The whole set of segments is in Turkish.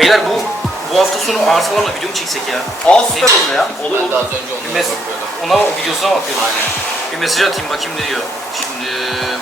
Beyler bu bu hafta sonu arsalarla video mu çeksek ya? Aa süper oldu ya. Olur Ben olur. de az önce Bir onlara mes- bakıyordum. ona o videosuna bakıyorum. Bir mesaj atayım bakayım ne diyor. Şimdi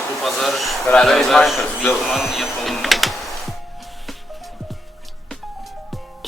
bu pazar Beraber yaparız. bir idman yapalım mı?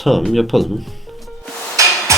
Tamam yapalım.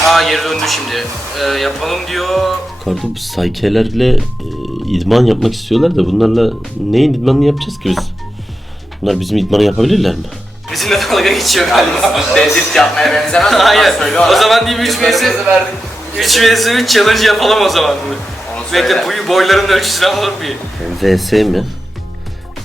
Aa geri döndü şimdi. Ee, yapalım diyor. Kardo bu saykelerle e, idman yapmak istiyorlar da bunlarla neyin idmanını yapacağız ki biz? Bunlar bizim idmanı yapabilirler mi? Bizimle dalga geçiyor galiba. Deadlift yapmaya benzemez. mi? Hayır. O zaman değil mi 3 vs Yıllarımızı verdik. 3 vs 3 challenge yapalım o zaman. Söyle. Bekle bu boyların ölçüsünü alalım bir. VS mi?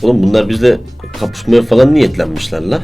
Oğlum bunlar bizle kapışmaya falan niyetlenmişler la.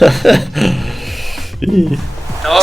Tamam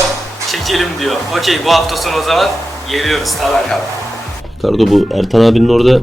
çekelim diyor. Okey bu hafta sonu o zaman geliyoruz tamam abi. Kardo bu Ertan abinin orada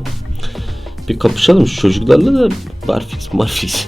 bir kapışalım şu çocuklarla da barfix marfix.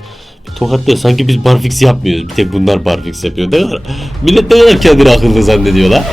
Tokatlıyor. Sanki biz barfix yapmıyoruz. Bir tek bunlar barfix yapıyor. Ne kadar, millet ne kadar kendini akıllı zannediyor la.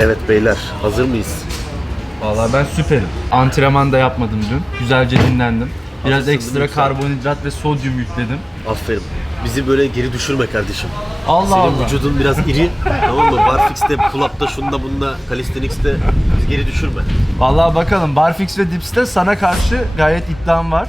Evet beyler hazır mıyız? Vallahi ben süperim. Antrenman da yapmadım dün. Güzelce dinlendim. Biraz Haklısın, ekstra karbonhidrat ve sodyum yükledim. Aferin. Bizi böyle geri düşürme kardeşim. Allah Senin Allah. vücudun biraz iri. tamam mı? Barfix'te, pull-up'ta, şunda bunda, calisthenics'te bizi geri düşürme. Vallahi bakalım barfix ve dips'te sana karşı gayet iddiam var.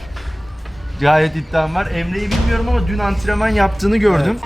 Gayet iddiam var. Emre'yi bilmiyorum ama dün antrenman yaptığını gördüm.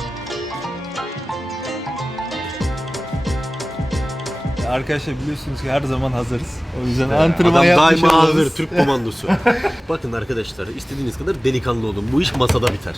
Arkadaşlar biliyorsunuz ki her zaman hazırız. O yüzden Adam antrenman yapmış daima oluruz. hazır Türk komandosu. Bakın arkadaşlar istediğiniz kadar delikanlı olun. Bu iş masada biter.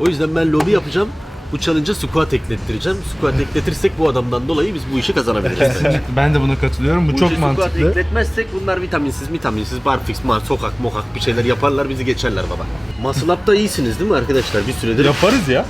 O yüzden ben lobi yapacağım. Bu challenge'a squat eklettireceğim. Squat ekletirsek bu adamdan dolayı biz bu işi kazanabiliriz. bence. Ben de buna katılıyorum. Bu, Bu çok işi squat mantıklı. ekletmezsek bunlar vitaminsiz, vitaminsiz, barfix, mar, sokak, mokak bir şeyler yaparlar bizi geçerler baba. Muscle up'ta iyisiniz değil mi arkadaşlar? Bir süredir. Yaparız ya.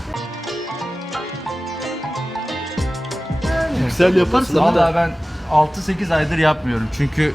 Güzel yaparsan Vallahi ben 6-8 aydır yapmıyorum. Çünkü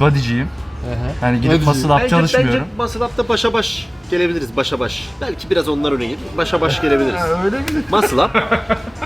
bodyciyim. Yani gidip muscle up Bence, çalışmıyorum. bence muscle up'ta başa baş gelebiliriz başa baş. Belki biraz onlar öne gelir. Başa baş gelebiliriz. Ha, öyle mi? Muscle up.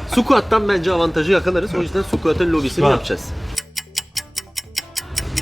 Squat'tan bence avantajı yakalarız. O yüzden squat'ın lobisini Squat. yapacağız.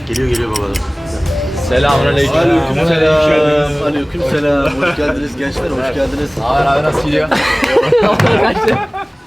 Geliyor geliyor baba. Selamünaleyküm. Aleykümselam. Aleykümselam. Hoş geldiniz gençler. Hoş geldiniz. Abi abi nasıl gidiyor?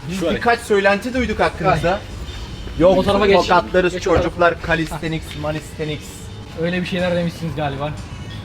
Biz birkaç söylenti duyduk hakkınızda. Yok, O tarafa geç. tokatlarız Geç çocuklar, calisthenics, malisthenics, Öyle bir şeyler demişsiniz galiba.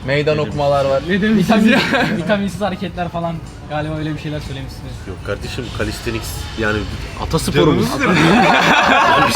meydan okumalar var. Ne demişsiniz? Vitamin, vitaminsiz hareketler falan. Galiba öyle bir şeyler söylemişsiniz. Yok kardeşim calisthenics yani ata sporumuz. biz,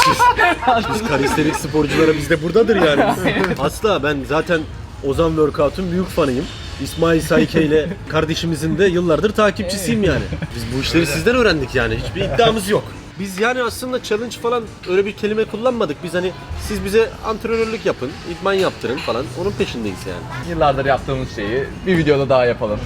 biz calisthenics sporculara biz de buradadır yani. Asla ben zaten Ozan Workout'un büyük fanıyım. İsmail Sayke ile kardeşimizin de yıllardır takipçisiyim yani. Biz bu işleri sizden öğrendik yani. Hiçbir iddiamız yok. Biz yani aslında challenge falan öyle bir kelime kullanmadık. Biz hani siz bize antrenörlük yapın, idman yaptırın falan. Onun peşindeyiz yani. Yıllardır yaptığımız şeyi bir videoda daha yapalım.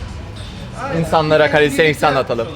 İnsanlara calisthenics anlatalım.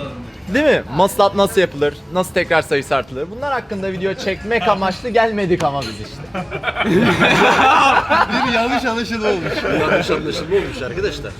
Değil mi? Up nasıl yapılır? Nasıl tekrar sayısı artılır? Bunlar hakkında video çekmek amaçlı gelmedik ama biz işte. Bir yanlış anlaşılma olmuş. Yanlış anlaşılma olmuş arkadaşlar.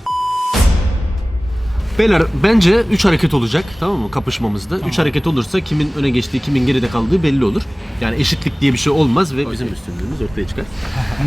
Beyler bence 3 hareket olacak tamam mı kapışmamızda. 3 hareket olursa kimin öne geçtiği kimin geride kaldığı belli olur. Yani eşitlik diye bir şey olmaz ve bizim üstünlüğümüz ortaya çıkar.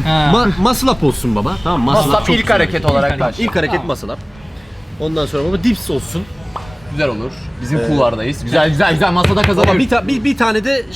Ma muscle up olsun baba. Tamam muscle, Muscle up ilk güzel hareket olarak baş. İlk hareket muscle up. Ondan sonra baba dips olsun. Güzel olur. Bizim kulvardayız. Güzel güzel güzel masada kazanıyoruz. Baba bir, ta- bir, bir tane de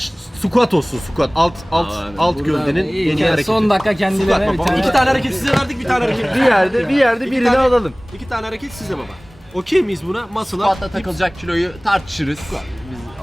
squat olsun squat. Alt alt alt gövdenin en iyi hareketi. son dakika kendilerine bir tane. İki tane hareket size verdik bir tane hareket. Bir yerde bir yerde İki birini tane- alalım. İki tane hareket size baba. Okey miyiz buna? Muscle up. Squat'ta takılacak kiloyu tartışırız.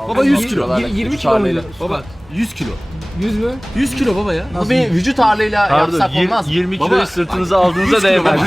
Baba 100 kilo. Yir- 20 kilo muydu? Baba 100 kilo. 100 mü? 100 kilo baba ya. Bu bir vücut ağırlığıyla Pardon yapsak yir- olmaz mı? 20 Baba, kiloyu sırtınıza aldığınıza değmez.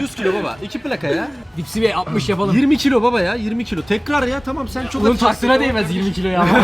100 kilo baba. 2 plaka ya. Dipsi Bey 60 yapalım. 20 kilo baba ya. 20 kilo. Tekrar ya. Tamam sen çok Bunun taksına değmez 20 kilo ya.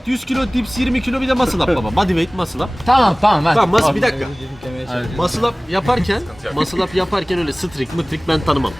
Squat 100 kilo, dips 20 kilo bir de muscle up baba. Bodyweight muscle up. Tamam tamam ben. Tamam muscle bir dakika. Muscle up yaparken, muscle up yaparken öyle strict mıtrik ben tanımam.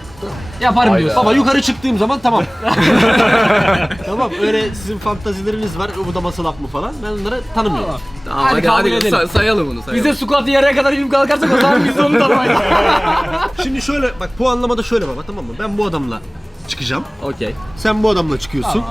Yaparım diyorsun. Baba yukarı çıktığım zaman tamam. tamam öyle sizin fantazileriniz var. Bu da up mı falan. Ben onları tanımıyorum. Tamam Hadi kabul edelim. sayalım bunu sayalım. Bize squat yarıya kadar ilim kalkarsak o zaman biz de onu tanımayız. Şimdi şöyle bak puanlamada şöyle baba tamam mı? Ben bu adamla çıkacağım. Okey. Sen bu adamla çıkıyorsun.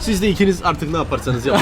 Siz de ikiniz artık ne yaparsanız yapın.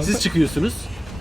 Siz çıkıyorsunuz.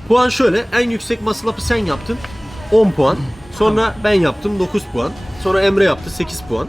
Puan şöyle. En yüksek muscle up'ı sen yaptın. 10 puan. Sonra ben yaptım 9 puan. Sonra Emre yaptı 8 puan.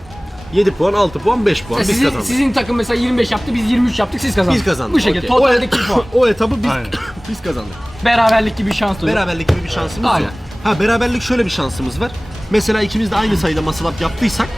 7 puan, 6 puan, 5 puan. Biz sizin, kazandık. sizin takım mesela 25 yaptı, biz 23 yaptık, siz kazandınız. Biz kazandık. Bu şekilde. Okey. Totalde o, 2 puan. o etabı biz biz kazandık. Beraberlik gibi bir şans oluyor. Beraberlik gibi bir şansımız Aynen. yok. Ha beraberlik şöyle bir şansımız var. Mesela ikimiz de aynı sayıda muscle up yaptıysak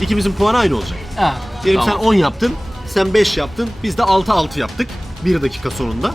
ikimizin puanı aynı olacak. Ha. Diyelim sen 10 yaptın, sen 5 yaptın, biz de 6-6 yaptık 1 dakika sonunda.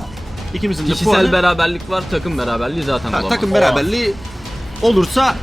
İkimizin de Kişisel puanı beraberlik var, takım beraberliği zaten ha, olamaz. takım beraberliği olursa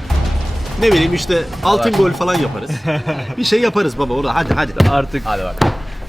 ne bileyim işte altın gol falan yaparız. bir şey yaparız baba orada hadi hadi. Artık Hadi bak.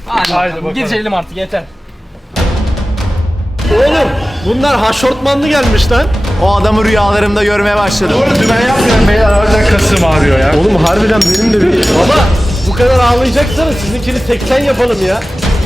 Hadi, bakalım. Geçelim artık yeter. Oğlum bunlar haşortmanlı gelmiş lan. O adamı rüyalarımda görmeye başladım. Ben yapmıyorum beyler harbiden kasım ağrıyor ya. Oğlum harbiden benim de bir... Baba bu kadar ağlayacaksanız sizinkini 80 yapalım ya.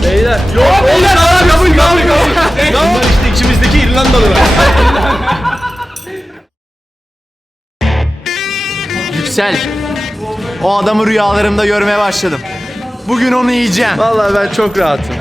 Beyler. Yok beyler abi kabul kabul kabul. Bunlar işte içimizdeki İrlandalılar. Yüksel. O adamı rüyalarımda görmeye başladım. Bugün onu yiyeceğim. Vallahi ben çok rahatım.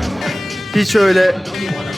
Hiç öyle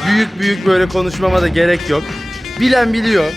büyük büyük böyle konuşmama da gerek yok. Bilen biliyor.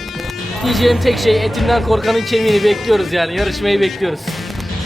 Diyeceğim tek şey etinden korkanın kemiğini bekliyoruz yani. Yarışmayı bekliyoruz.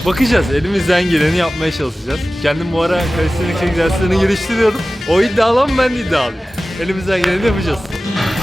bakacağız. Elimizden geleni yapmaya çalışacağız. Kendim bu ara kalistenik egzersizlerini geliştiriyorum. O iddialı mı ben de iddialıyım. Elimizden geleni yapacağız.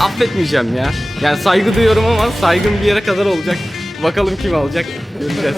Affetmeyeceğim ya. Yani saygı duyuyorum ama saygım bir yere kadar olacak. Bakalım kim alacak. Göreceğiz.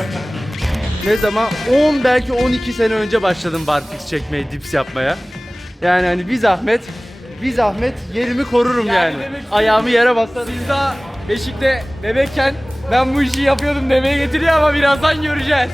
Ne zaman 10 belki 12 sene önce başladım barfix çekmeye, dips yapmaya. Yani hani bir zahmet, bir zahmet yerimi korurum yani. demek Ayağımı yere basarım. Siz daha Beşik'te bebekken ben bu işi yapıyordum demeye getiriyor ama birazdan göreceğiz.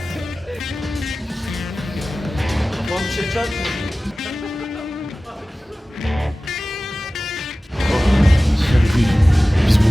Biz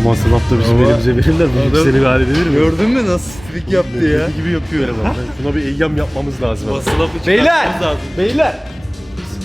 bu up'ta bizim elimize verirler. Bu yükseli bir hale verir mi? Gördün mü nasıl trik yaptı ya? Deli gibi yapıyor eleman. Buna bir eyyam yapmamız lazım. ama. Beyler! Beyler!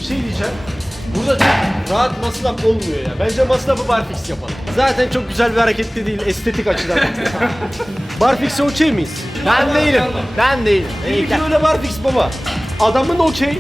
Bir şey diyeceğim. Burada çok rahat up olmuyor ya. Bence up'ı barfix yapalım. Zaten çok güzel bir hareket de değil estetik açıdan. Barfix'e okey miyiz? Ben değilim. Ben değilim. İyi öyle barfix baba. Adamın okey.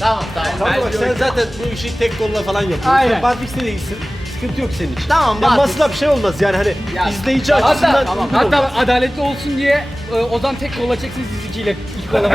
Tamam tamam. Tamam bak sen zaten bu işi tek kolla falan yapıyorsun. Aynen. Sen barfix'te değilsin. Sıkıntı yok senin için. Tamam, Ya muscle up şey olmaz yani hani izleyici açısından Hatta, uygun hatta olmaz. adaletli olsun diye e, Ozan tek kolla çeksin siz ikiyle iki kolla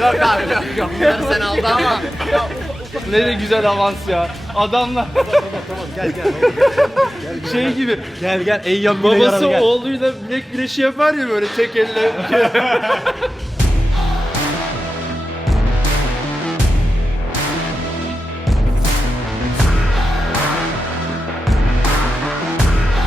Yok abi yok yok. Bunları sen aldın ama. Ne de güzel avans ya. Adamlar Gel gel. şey gibi. Gel gel bile yarar Babası gel. oğluyla bilek güreşi yapar ya böyle tek elle.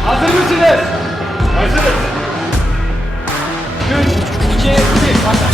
Hazır mısınız? Hazırız. 3, 2, 1, başla.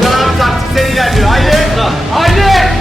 Buradan taktiksel ilerliyor. Haydi. Haydi!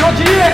Çok iyi!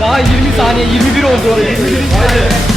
Daha 20 saniye, 21 oldu. 21 saniye.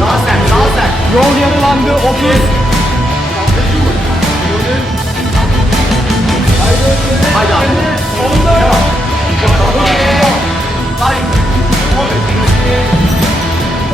Daha sen, daha sen. Yol yarılandı, 30. Haydi abi.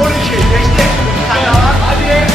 On iki. Geçti. Bir tane daha var. Hadi.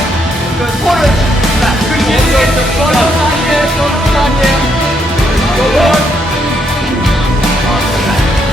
On üç. Süper. 47, son 10 saniye, son 10 saniye.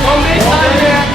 Son 5 saniye.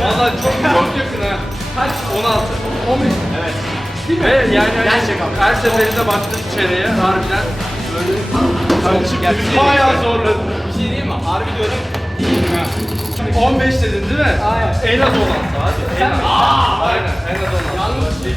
Valla çok çok yakın ha. Kaç? 16. 15. Evet. Değil mi? Ve yani hani Gerçek abi. her seferinde baktım çeneye harbiden böyle Kardeşim bayağı zorladım. Bir şey diyeyim mi? Harbi diyorum. 15 dedin değil mi? Aynen. En az olan saat. En az. Aa, aynen. En az olan. Yalnız. Şey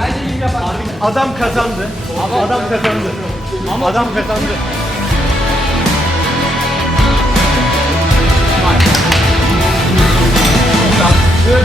Bence iyi yapar. Adam kazandı. Ama adam kazandı. Ama adam kazandı. Üç,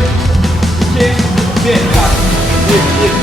iki, bir, bak. Bir, bir,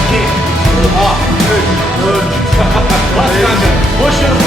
iki, ah, üç, dört. Bas kanka. Boş yorum.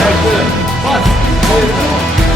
Bas. Bas.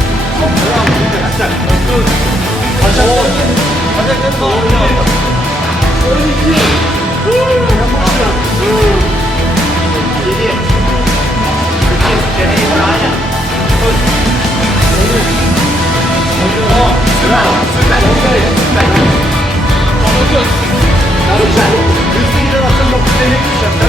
Güzel. Yüz bin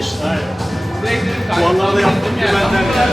işte. Puanlarda yaptığım dümenler.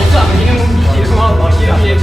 Olsa minimum 26, 27.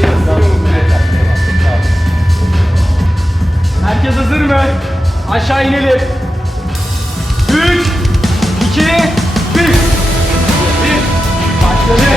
Herkes hazır mı? Aşağı inelim. 3, 2, 1. 1. Başladı.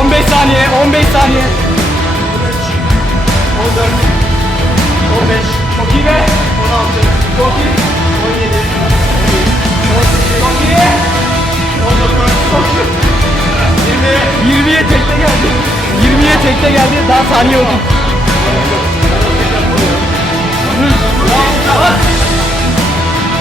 15 saniye, 15 saniye. 15. Çok iyi be. 16. Çok iyi. 17. 18. Çok iyi. 19. Çok iyi. 20. 20'ye tekte geldi. 20'ye tekte geldi. Daha saniye oldu.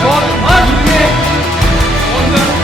Son. Bas. 20. 14.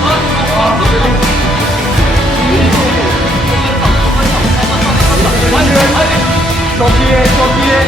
Çok iyi, çok iyi.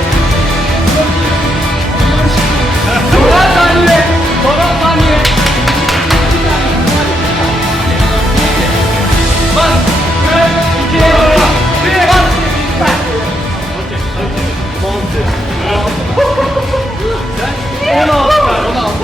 Son saniye, son saniye. Bas, üç, iki, bir, bas. Monte. 16. 16.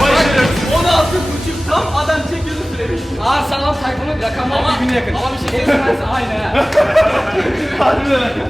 Başlıyoruz. 16 çekiyordun süremiş. Aa sağlam sayfanın rakamı ama birbirine yakın. Ama bir şey kesmezse aynı ha. Harbi öyle.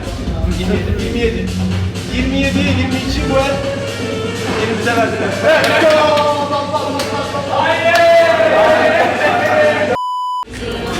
27, 27. 27, 22 bu el. Elimize verdiler.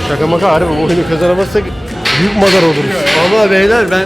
Şaka maka harbi bu oyunu kazanamazsak büyük mazar oluruz. Valla beyler ben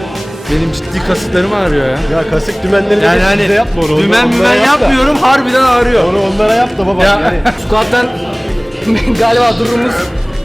benim ciddi kasıklarım ağrıyor ya. Ya kasık dümenlerini yani hani, yapma onu. Dümen onlara dümen yapmıyorum harbiden ağrıyor. Onu onlara yap da baba. Ya. Yani. Squat'tan galiba durumumuz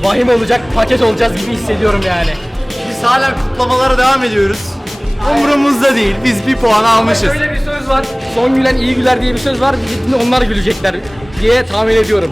vahim olacak, paket olacağız gibi hissediyorum yani. Biz hala kutlamalara devam ediyoruz. Umurumuzda değil. Biz bir puan almışız. Şöyle bir söz var. Son gülen iyi güler diye bir söz var. Gittiğinde onlar gülecekler diye tahmin ediyorum.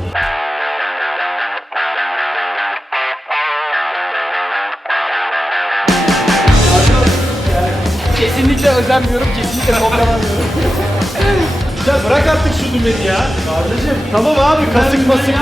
Kesinlikle özenmiyorum, şu dümeni ya. Kardeşim tamam abi kasık masık.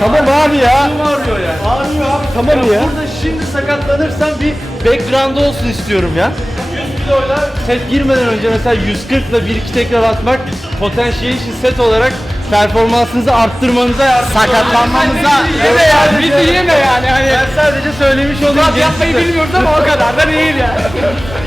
Tamam abi ya. ağrıyor ya. Ağrıyor abi tamam ya. Burada şimdi sakatlanırsan bir background olsun istiyorum ya. 100 kiloyla set girmeden önce mesela 140 ile 1-2 tekrar atmak potentiation set olarak performansınızı arttırmanıza yardımcı Sakatlanmamıza yeme yani, bizi yeme yani. Hani Ben sadece söylemiş olayım. Squat yapmayı bilmiyoruz ama o kadar da değil yani.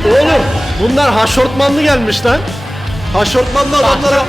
Oğlum bunlar haşortmanlı gelmiş lan. Haşortmanlı adamlara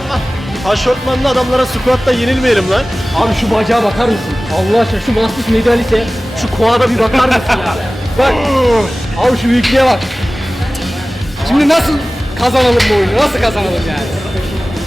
Haşortmanlı adamlara squat'ta yenilmeyelim lan. Abi şu bacağa bakar mısın? Allah aşkına şu Mastis Medialite, şu koala bir bakar mısın ya? Bak, abi şu büyüklüğe bak. Şimdi nasıl kazanalım bu oyunu? Nasıl kazanalım yani?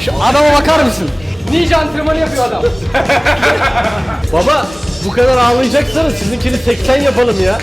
Şu adama bakar mısın? Ninja antrenmanı yapıyor adam. Baba bu kadar ağlayacaksanız sizinkini 80 yapalım ya.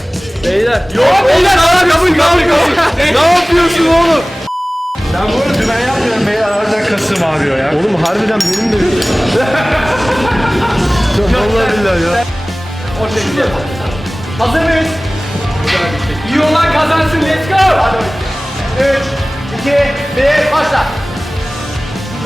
Beyler. Yok beyler kabul kabul. ne yapıyorsun oğlum? Ben bu arada dümen yapmıyorum. Beyler harbiden kasım ağrıyor ya. Oğlum harbiden benim de öyle. Vallahi billahi ya. O şekilde. Hazır mıyız? İyi olan kazansın. Let's go. Hadi. 3, 2, 1, başla.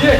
1, 3,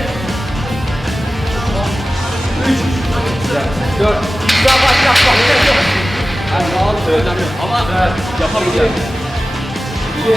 4, güzel başla. Yani rahat söylemiyorum ama yapabileceğim. 2,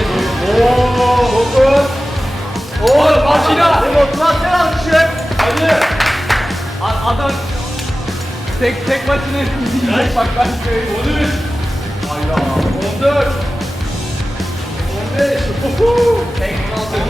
9, Oğlum makina. Motivasyon almışım. Hadi. A- adam tek tek maçını yiyecek bak ben söyleyeyim. 13. Hayda. 14. 15. Uhu.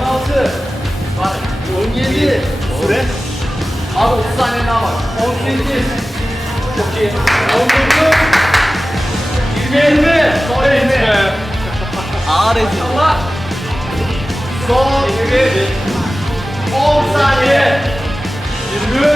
16. 16. 17. Süre. Abi 30 saniye daha var. 18. Çok iyi. 19. 20. 20. Sonra 20. Ağır ezildi. Son 21. 10 saniye. 23.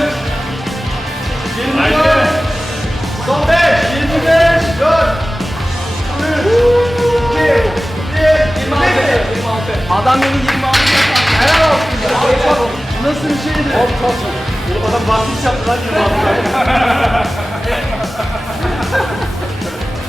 24. Son 5. 25. 4. 3. 2. 1. 26. 26. Adam beni 26 yapar. Helal olsun. Nasıl bir şeydi? Çok çok. Adam bahsiz yaptı lan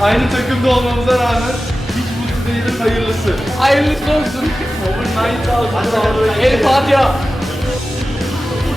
Aynı takımda olmamıza rağmen hiç mutlu değilim. Hayırlısı. Hayırlısı olsun. Over 9000 El Fatiha.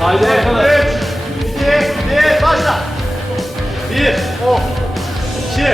Haydi bakalım. 3, 2, 1, başla. Bir. Oh. İki.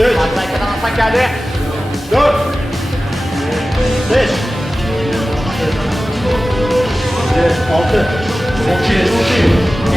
Üç. Arkadan atak geldi. Dört. Beş. Beş. Altı. Sekiz.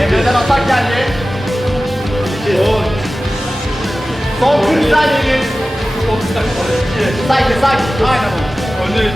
Emre'den atak geldi. İki. On. Son 40 saniyeniz. Sakin sakin. Aynen bu. 13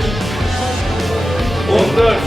14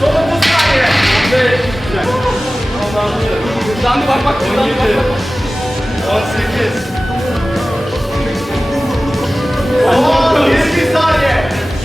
Son 30 saniye. 15 Hızlandı bak bak. Hızlandı 17 bak. 18 Son 20 saniye.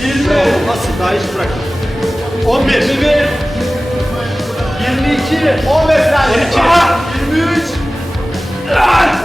20 Nasıl? Daha hiç bıraktım. 11. 21 22 15 saniye. 23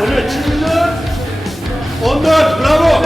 13 14 bravo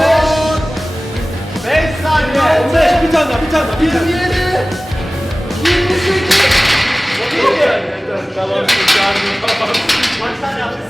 5 saniye. 15 bir tane daha bir tane daha bir tane 27. 28. Tamam Kaç tane yaptın?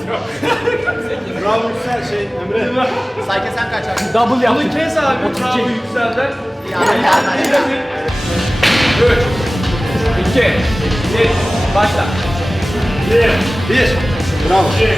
Bravo Yüksel şey Emre Sayke sen kaç yaptın? Double yaptı. Bunu kes abi bravo Yüksel'den Yani yani. 2 1 Başla. 1 1 Bravo 2 3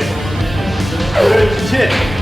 2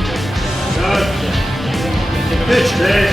4 3 5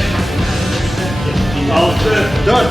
6 4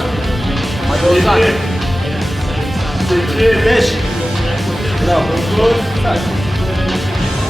Hadi Ozan. 8 5 Bravo 9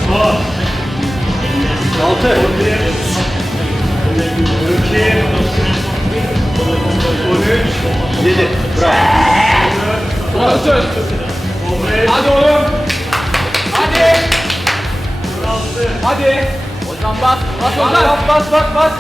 10 6 11 12 13 7 Bravo Son söz. 15 Hadi oğlum. Hadi. Hadi. Ozan bas. Bas Ozan. Bas bas bas bas.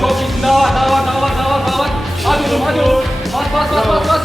Çok iyisin daha var daha var daha var daha var daha var. Hadi oğlum hadi oğlum. Bas bas bas bas bas.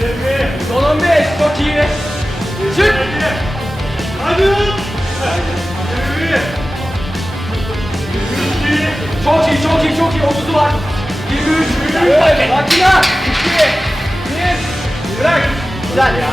20 Son 15 çok iyi. Çık. Hadi 21 Çok iyi çok iyi çok iyi omuzu var. 23 23 Makina 2 1 Bırak. Güzel ya.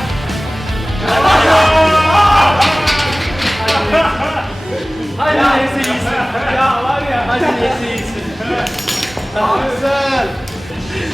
Hadi neyse iyisin. Ya var ya. Hadi neyse iyisin. Güzel.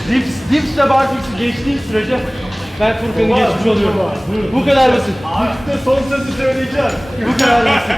Dips, Dips ve Barfix'i geçtiğim sürece ben Furkan'ı geçmiş oluyorum. Bu kadar basit. İşte son sözü söyleyeceğim. Bu kadar basit.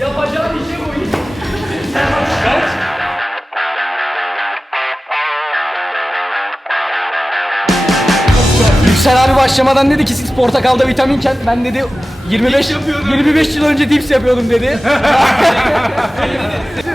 Yapacağım işi bu iş. Yüksel abi başlamadan dedi ki siz portakalda vitaminken ben dedi 25 25 yıl önce dips yapıyordum dedi.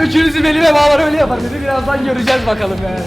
Üçünüzü belime bağlar öyle yapar dedi. Birazdan göreceğiz bakalım yani.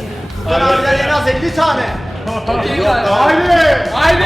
Abiler en az 50 tane. Haydi! Haydi!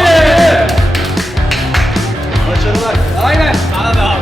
Başarılar. Aynen. Sana da abi.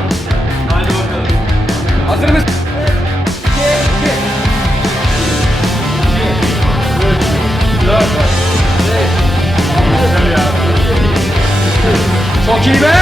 Hadi bakalım. Hazır mısın? Çok iyi be!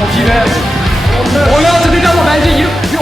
Çok iyi be! 16 dedi ama bence yirmi- bir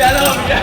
gel abi gel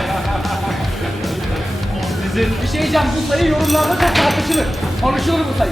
Bir şey diyeceğim bu sayı yorumlarda çok tartışılır Konuşulur bu sayı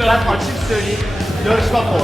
Ben açık söyleyeyim. Yarışma bu.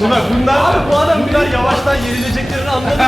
Bunlar, bunlar, bu adam bunlar yavaştan yenileceklerini anladı.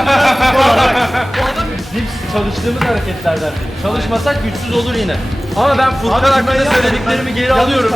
Dips çalıştığımız hareketlerden biri. Çalışmasak güçsüz olur yine. Ama ben Furkan hakkında söylediklerimi geri alıyorum.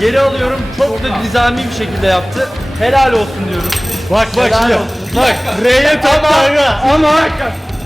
Geri alıyorum. Çok da nizami bir şekilde yaptı. Helal olsun diyorum. Bak bak Helal şimdi. olsun. Bak R'ye tam Ama, ama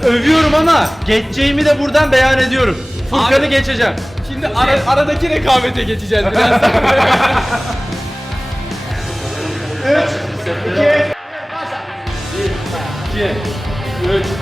övüyorum ama geçeceğimi de buradan beyan ediyorum. Furkan'ı geçeceğim. Şimdi ara, aradaki rekabete geçeceğiz biraz.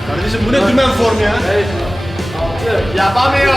Kardeşim bu ne dümen form ya? Yapamıyor.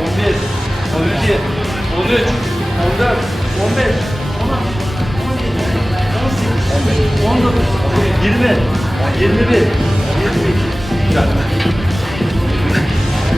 11, 12, 13, 14, 15, 16, 19, 20, 21, 22.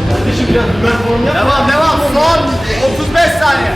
Kardeşim biraz dümen form yap. Devam devam. Son 35 saniye.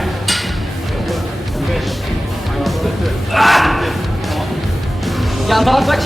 Ya daha kaç?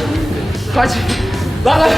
Kaç? Lan lan.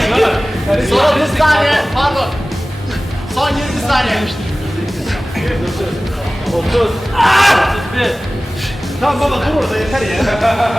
Son 30 saniye. Pardon. Son 20 saniye. 30, 31, Tamam baba dur orada yeter ya.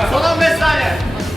Son 15 saniye.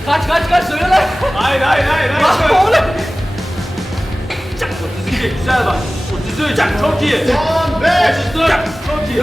Kaç kaç kaç söyle lan. hayır hayır hayır. hayır. Bak oğlum. 32, güzel bak. 33, çok iyi. 15. 34, çok iyi.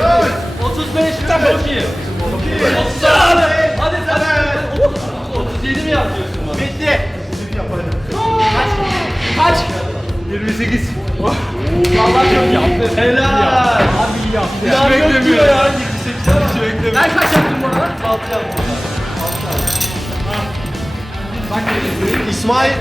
35, çok iyi. 36, hadi sen. 37 mi yapıyorsun bana? Bitti. Kaç? 28. Vallahi çok yaptın. Helal. Abi iyi. Daha yok diyor ya. 28'den hiç beklemiyorum. Ben kaç yaptım bu arada? 6 yaptım. İsmail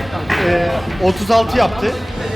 e, 36 yaptı.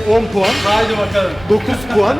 10 puan. Haydi bakalım. 9 puan.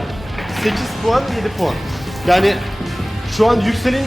8 puan, 7 puan. Yani şu an Yüksel'in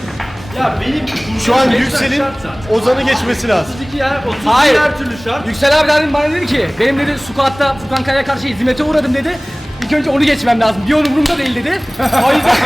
Ya benim şu an Yüksel'in Ozan'ı geçmesi lazım. 32 yer, 30 Hayır. her türlü şart. Yüksel abi dedim bana dedi ki benim dedi squat'ta Furkan Kaya'ya karşı hizmete uğradım dedi. İlk önce onu geçmem lazım. Bir onun umurumda değil dedi. O yüzden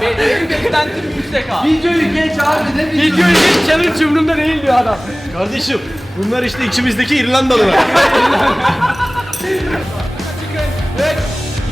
benim beklentim yüksek abi. Videoyu geç abi ne Videoyu hiç challenge umurumda değil diyor adam. Kardeşim bunlar işte içimizdeki İrlandalılar.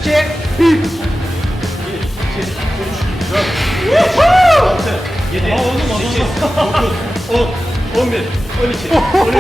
2 1 7, 8, 9, 10, 11, 12, 13,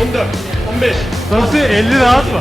14, 15, Nasıl 50 rahat mı?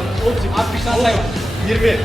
60'tan say. 20,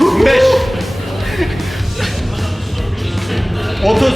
25, 30,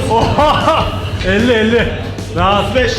50 50. Rahat. 35,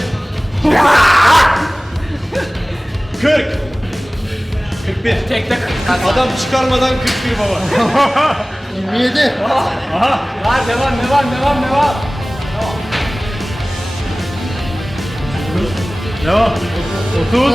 40, 41. Tek tek. Adam çıkarmadan 41 baba. Var devam devam devam devam. Devam. 30.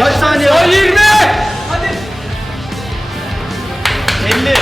Kaç saniye? Son 20. Hadi. 50,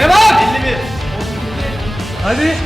Devam. 51. Hadi.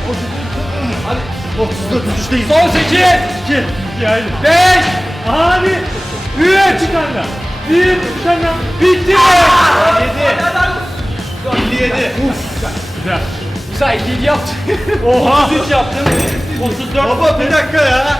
34, 33'teyiz. Son 8. 2. 2 haydi. 5. Hadi. 3 çıkarla. 1 çıkarla. Bitti. 57. Güzel. Güzel 57 yaptı. Oha. 33 yaptım. 34. Baba bir dakika ya.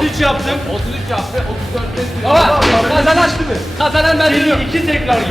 33 yaptım. 33 yaptı. 34 Ama kazanan kazanan ben biliyorum. İki tekrar git.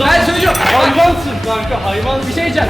Ben söylüyorum. Hayvansın kanka hayvan. Bir şey diyeceğim.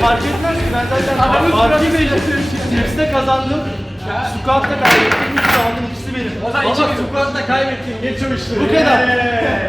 Fark etmez ki ben zaten Adamın fark etmez. Tips'te kazandım. Squat'ta kaybettim. Üç round'un ikisi benim. O zaman Ama Squat'ta kaybettim. Geç o işleri. Bu kadar.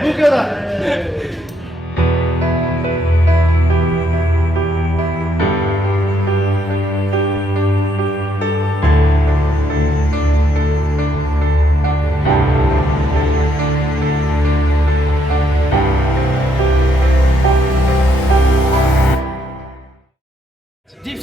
Bu kadar.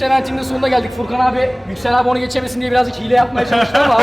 Seventeam'in sonuna geldik. Furkan abi, Yüksel abi onu geçemesin diye birazcık hile yapmaya çalıştı ama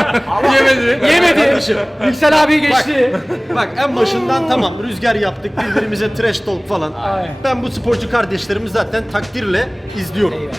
yemedi. Yemedi. Yüksel abi geçti. Bak en başından tamam rüzgar yaptık birbirimize trash talk falan. Aynen. Ben bu sporcu kardeşlerimi zaten takdirle izliyorum.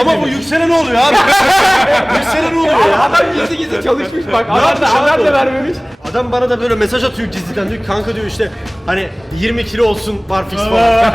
Ama bu yükselen ne oluyor abi? yükselen ne oluyor ya? Adam gizli gizli çalışmış bak. Adam da yapmış de vermemiş. Adam bana da böyle mesaj atıyor gizliden diyor ki, kanka diyor işte hani 20 kilo olsun barfix falan.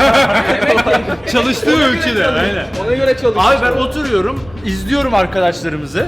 Çalıştığı ülkede. Aynen. Ona göre çalış. Abi ben oturuyorum, izliyorum arkadaşlarımızı.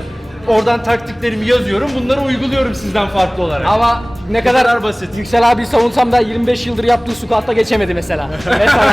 Oradan taktiklerimi yazıyorum. Bunları uyguluyorum sizden farklı olarak. Ama ne kadar, basit. Yüksel abi savunsam da 25 yıldır yaptığı squat'ta geçemedi mesela. mesela.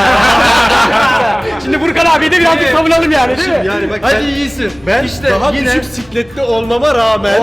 Şimdi Burkan abi de birazcık savunalım yani değil mi? Yani bak Hadi ben, iyisin. ben İşte daha yine- düşük sikletli olmama rağmen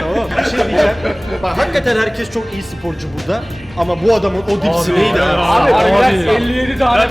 tamam bir şey diyeceğim. Bak hakikaten herkes çok iyi sporcu burada ama bu adamın o dipsi neydi abi? Abi, harbiden 57 tane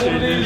bir,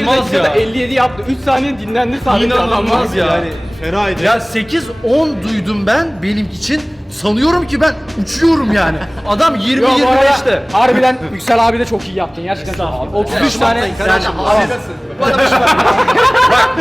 bir, dakikada ya. 57 yaptı. 3 saniye dinlendi sadece. İnanılmaz ya. Yani fenaydı. Ya 8-10 duydum ben benim için. Sanıyorum ki ben uçuyorum yani. Adam Yo, bu arada 20-25'te. Harbiden Yüksel abi de çok iyi yaptın gerçekten. çok iyi. 33 tane Kardeşim,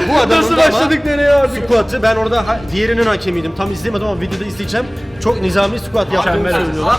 bu adamın Nasıl başladık nereye abi? Squat'ı ben orada ha- diğerinin hakemiydim. Tam izlemedim ama videoda izleyeceğim. Çok nizami squat yaptığını söylüyorlar.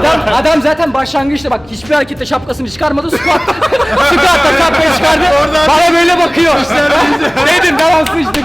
Adam adam zaten başlangıçta bak hiçbir harekette şapkasını çıkarmadı. Squat. Squat'ta şapkayı çıkardı. Bana böyle bakıyor. Dedim ben olsun işte.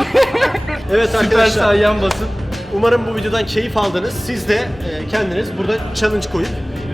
Evet Süper arkadaşlar. sayyan basın. Umarım bu videodan keyif aldınız. Siz de e, kendiniz burada challenge koyup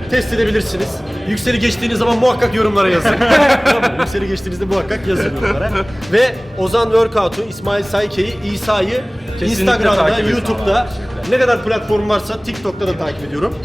test edebilirsiniz. Yükseli geçtiğiniz zaman muhakkak yorumlara yazın. Tamam, Yükseli geçtiğinizde muhakkak yazın yorumlara. Ve Ozan Workout'u, İsmail Sayke'yi, İsa'yı Instagram'da. YouTube'da ne kadar platform varsa TikTok'ta da takip ediyorum.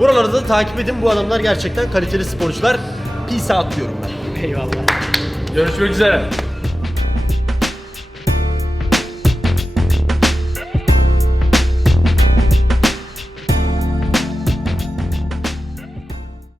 Buralarda da takip edin. Bu adamlar gerçekten kaliteli sporcular. Peace out diyorum ben. Eyvallah. Görüşmek üzere.